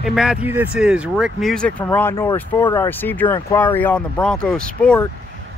Hey Matthew, this is Rick Music from Ron Norris Ford. I received your inquiry on the Bronco Sport.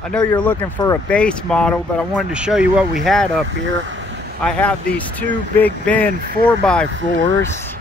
I know you're looking for a base model, but I wanted to show you what we had up here. I have these two Big Bend 4x4s,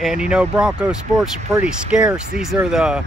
and you know Bronco Sports are pretty scarce. These are the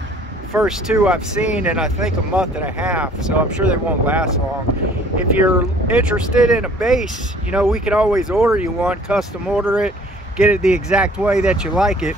first two I've seen in I think a month and a half, so I'm sure they won't last long. If you're interested in a base, you know, we could always order you one, custom order it, get it the exact way that you like it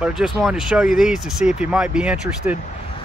but I just wanted to show you these to see if you might be interested.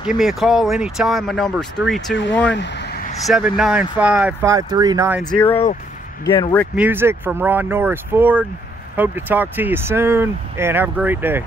Give me a call anytime. My number is 321-795-5390. Again, Rick Music from Ron Norris Ford. Hope to talk to you soon and have a great day.